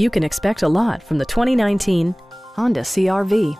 You can expect a lot from the 2019 Honda CRV.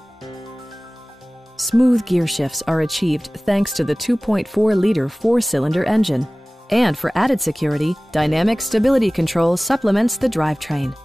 Smooth gear shifts are achieved thanks to the 2.4-liter four-cylinder engine. And for added security, Dynamic Stability Control supplements the drivetrain.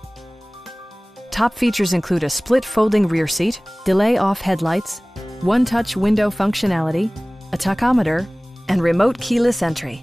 Top features include a split folding rear seat, delay-off headlights, one-touch window functionality, a tachometer, and remote keyless entry.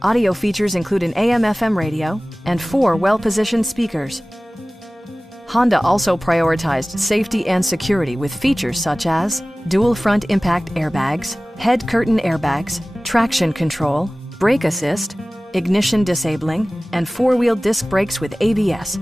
Audio features include an AM-FM radio and four well-positioned speakers. Honda also prioritized safety and security with features such as dual front impact airbags, head curtain airbags, traction control, brake assist, ignition disabling, and four-wheel disc brakes with ABS.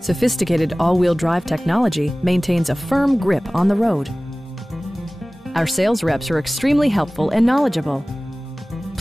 Sophisticated all-wheel drive technology maintains a firm grip on the road. Our sales reps are extremely helpful and knowledgeable.